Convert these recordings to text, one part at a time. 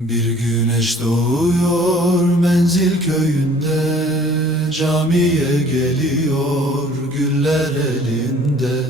Bir güneş doğuyor menzil köyünde Camiye geliyor güller elinde.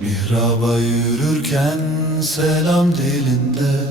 Mihraba yürürken selam dilinde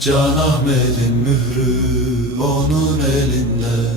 Can Ahmet'in mührü onun elinde.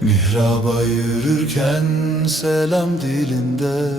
Mihraba yürürken selam dilinde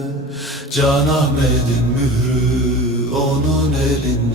Can Ahmet'in mührü onun elinde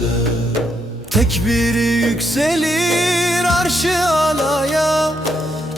Tekbiri yükselir arşı alaya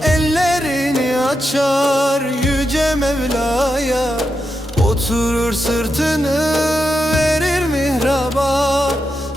Ellerini açar yüce Mevla'ya. Oturur sırtını verir mihraba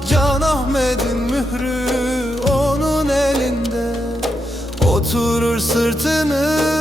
Can Ahmet'in mührü onun elinde. Oturur sırtını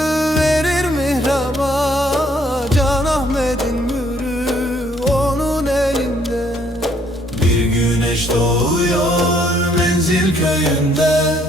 güneş doğuyor menzil köyünde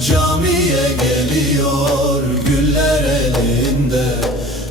Camiye geliyor güller elinde.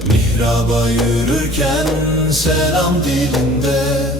Mihraba yürürken selam dilinde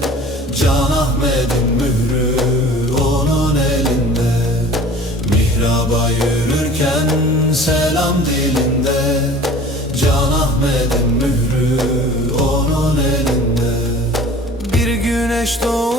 Can Ahmet'in mührü onun elinde. Mihraba yürürken selam dilinde Can Ahmet'in mührü onun elinde. Bir güneş doğuyor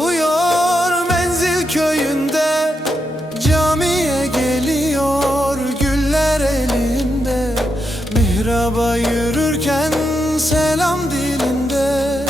yürürken selam dilinde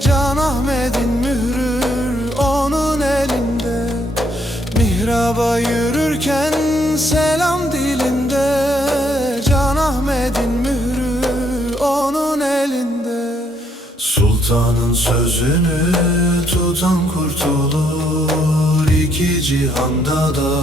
Can Ahmet'in mührü onun elinde. Mihraba yürürken selam dilinde Can Ahmet'in mührü onun elinde. Sultanın sözünü tutan kurtulur İki cihanda da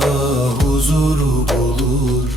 huzuru bulur.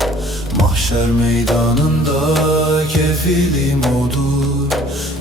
Mahşer meydanında kefilim odur.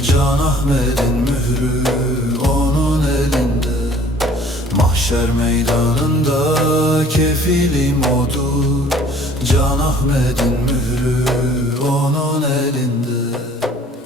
Can Ahmet'in mührü onun elinde. Mahşer meydanında kefilim odur. Can Ahmet'in mührü onun elinde.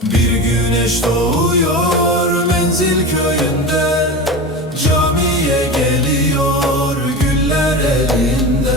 Bir güneş doğuyor menzil köyünde. Camiye geliyor güller elinde.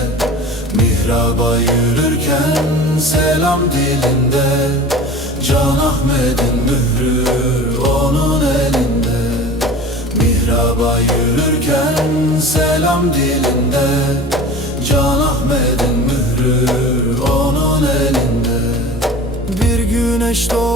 Mihraba yürürken selam dilinde Can Ahmet'in mührü onun elinde. Mihraba yürürken selam dilinde. Can Ahmet'in mührü onun elinde. Bir güneş doğuyor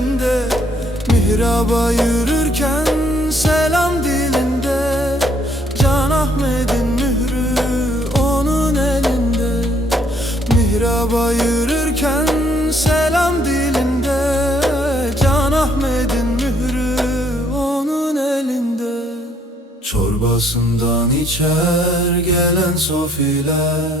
Çorbasından içer gelen sofiler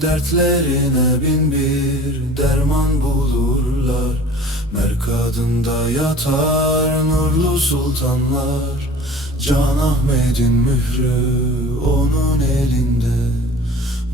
Dertlerine bin bir derman bulurlar. Merkadında yatar nurlu sultanlar Can Ahmet'in mührü onun elinde.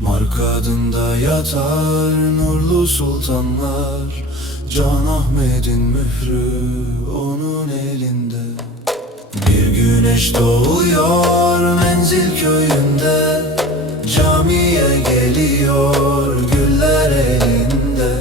Markadında yatar nurlu sultanlar Can Ahmet'in mührü onun elinde Bir güneş doğuyor menzil köyünde Camiye geliyor güller elinde.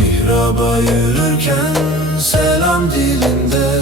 Mihraba yürürken selam dilinde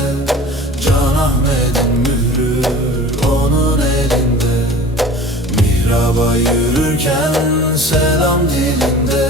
Can Ahmet'in mührü onun elinde. Mihraba yürürken selam dilinde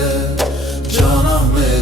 Can Ahmet'in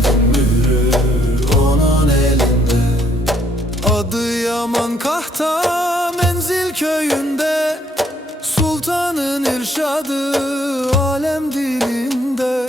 köyünde Sultanın irşadı alem dilinde.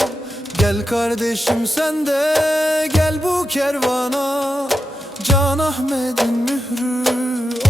Gel kardeşim sen de gel bu kervana Can Ahmet'in mührü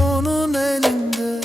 onun elinde.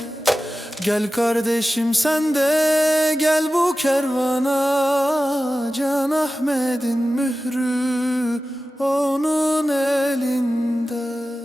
Gel kardeşim sen de gel bu kervana Can Ahmet'in mührü onun elinde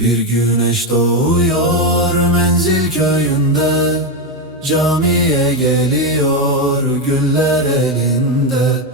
Bir güneş doğuyor menzil köyünde Camiye geliyor güller elinde.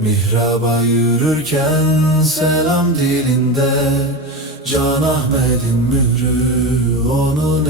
Mihraba yürürken selam dilinde Can Ahmet'in mührü Onun